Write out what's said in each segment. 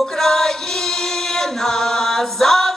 Україна за.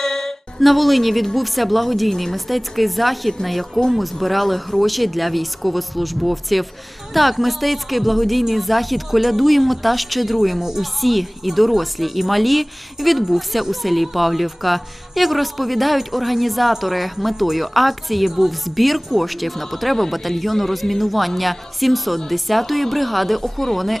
На Волині відбувся благодійний мистецький захід, на якому збирали гроші для військовослужбовців. Так, мистецький благодійний захід колядуємо та щедруємо усі, і дорослі, і малі, відбувся у селі Павлівка. Як розповідають організатори, метою акції був збір коштів на потреби батальйону розмінування 710-ї бригади охорони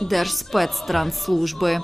Держспецтрансслужби.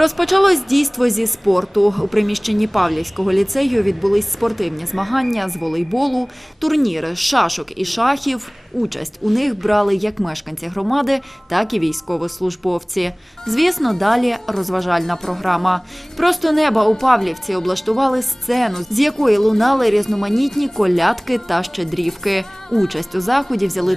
Розпочалось дійство зі спорту. У приміщенні Павлівського ліцею відбулись спортивні змагання з волейболу, турніри шашок і шахів. Участь у них брали як мешканці громади, так і військовослужбовці. Звісно, далі розважальна програма. Просто неба у Павлівці облаштували сцену, з якої лунали різноманітні колядки та щедрівки. Участь у заході взяли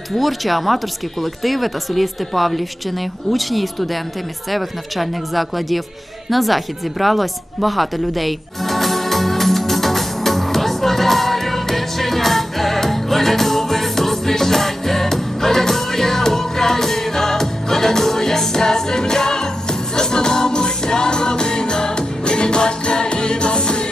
творчі аматорські колективи та солісти Павлівщини, учні і студенти місцевих навчальних закладів. На захід зібралось багато людей.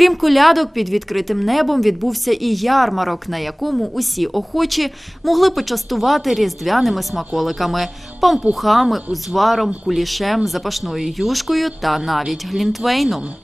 Крім колядок, під відкритим небом відбувся і ярмарок, на якому усі охочі могли почастувати різдвяними смаколиками, пампухами, узваром, кулішем, запашною юшкою та навіть глінтвейном.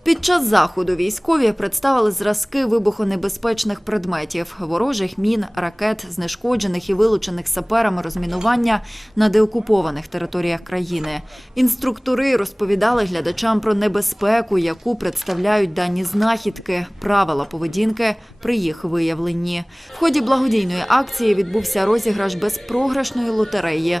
Під час заходу військові представили зразки вибухонебезпечних предметів, ворожих мін, ракет, знешкоджених і вилучених саперами розмінування на деокупованих територіях країни. Інструктори розповідали глядачам про небезпеку, яку представляють дані знахідки, правила поведінки при їх виявленні. В ході благодійної акції відбувся розіграш безпрограшної лотереї.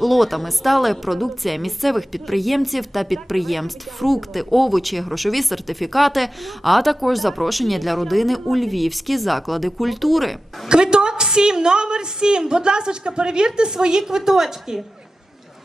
Лотами стали продукція місцевих підприємців та підприємств, фрукти, овочі, грошові сертифікати, а також запрошення для родини у львівські заклади культури. Квиток 7, номер 7. Будь ласка, перевірте свої квиточки.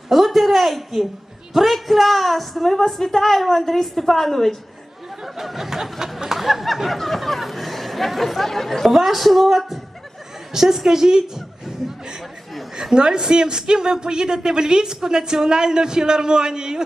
Лотерейки. Прекрасно! Ми вас вітаємо, Андрій Степанович. Ваш лот. Ще скажіть. 07. З ким ви поїдете в Львівську національну філармонію?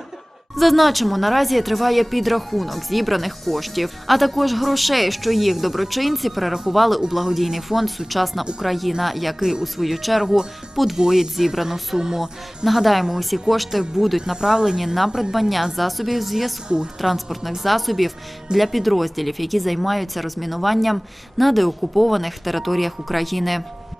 Зазначимо, наразі триває підрахунок зібраних коштів, а також грошей, що їх доброчинці перерахували у благодійний фонд Сучасна Україна, який у свою чергу подвоїть зібрану суму. Нагадаємо, усі кошти будуть направлені на придбання засобів зв'язку, транспортних засобів для підрозділів, які займаються розмінуванням на деокупованих територіях України.